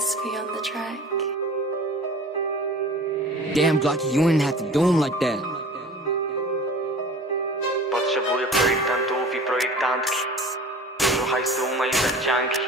SV on the track. Damn, Glocky, you didn't have to do him like that. Potrzebuję projektantów i projektantki. Dużo hajsu i zachcianki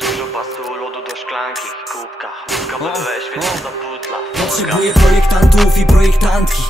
Dużo pasu, lodu do szklanki. Kubka, kubka BB, świecąca butla Potrzebuję projektantów i projektantki.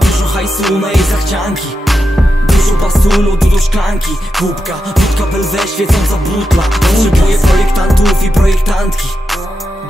Dużo hajsu na zachcianki Dużo basu, lodu do szklanki. Kubka, wódka, belwę, świecąca butla. Potrzebuję projektantów i projektantki.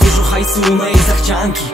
Dużo hajsu jej zachcianki.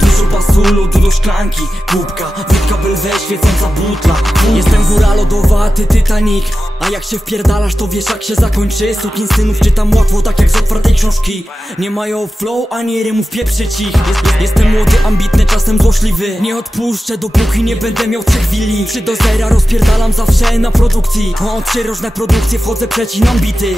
Dużo basu, lodu do szklanki. Kubka, wódka, belwę, świecąca butla. Jestem góra lodowa, a ty Titanic A jak się wpierdalasz, to wiesz jak się zakończy. Sukin synów czytam łatwo, tak jak z otwartej książki. Nie mają flow, ani rymów pieprzyć ich. Jest, jest, Jestem młody, ambitny, czasem złośliwy. Nie odpuszczę, dopóki nie będę miał trzech willi. Do zera rozpierdalam zawsze na produkcji. O trzy różne produkcje, wchodzę, przecinam bity.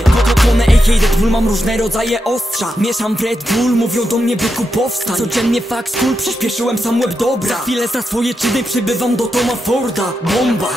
Konę AK Deadpool, mam różne rodzaje ostrza. Mieszam w Red Bull, mówią do mnie byku powstań Codziennie fax cool, przyspieszyłem sam łeb dobra. Za chwilę za swoje czyny przybywam do Toma Forda. Bomba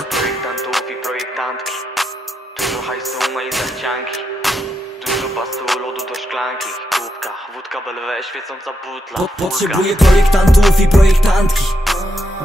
Dużo pasu, lodu do szklanki. Kubka, wódka BLW, świecąca butla. Po, Potrzebuję projektantów i projektantki.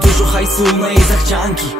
Dużo hajsu na jej zachcianki.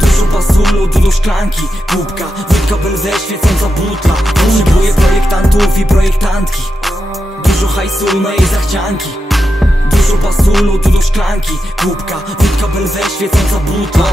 Dużo basu, lodu do szklanki. Kubka, wódka belwę, świecąca butla. Potrzebuję projektantów i projektantki. Dużo hajsu na jej zachcianki Dużo basu, lodu do szklanki. Kubka, wódka belwę, świecąca butla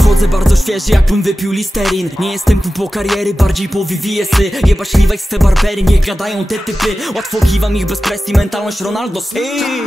Wchodzę bardzo świeży, jakbym wypił listerin. Nie jestem tu po kariery, bardziej po VVS-y Jebać Levi's, te barbery, niech gadają te typy. Łatwo kiwam ich bez presji, mentalność Ronaldo.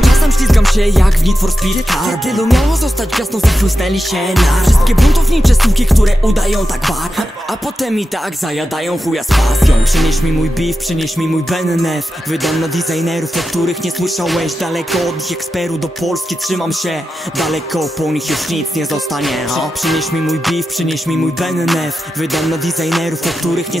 Czasem ślizgam się jak w Need for Speed Car. Tylu miało zostać gwiazdą, zachłysnęli się na Wszystkie buntownicze suki, które udają tak bar a potem i tak zajadają chuja z pasją. Przynieś mi mój beef, przynieś mi mój BNF Wydam na designerów, o których nie słyszałeś Daleko od ich eksperu do Polski trzymam się. Daleko po nich już nic nie zostanie no. Przynieś mi mój beef, przynieś mi mój BNF Wydam na designerów, o których nie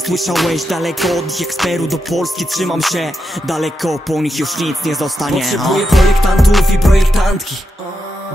słyszałeś. Daleko od ich eksperu do Polski trzymam się. Daleko po nich już nic nie zostanie Potrzebuję projektantów i projektantki.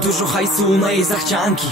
Dużo hajsu na jej zachcianki.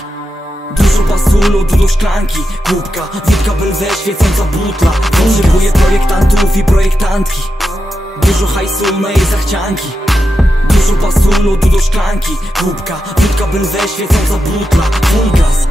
Dużo basu, lodu do szklanki. Kubka, wódka, belwę, świecąca butla. Potrzebuję projektantów i projektantki. Dużo hajsu na jej zachcianki Dużo basu, lodu do szklanki. Kubka, wódka, belwę, świecąca butla. Full gas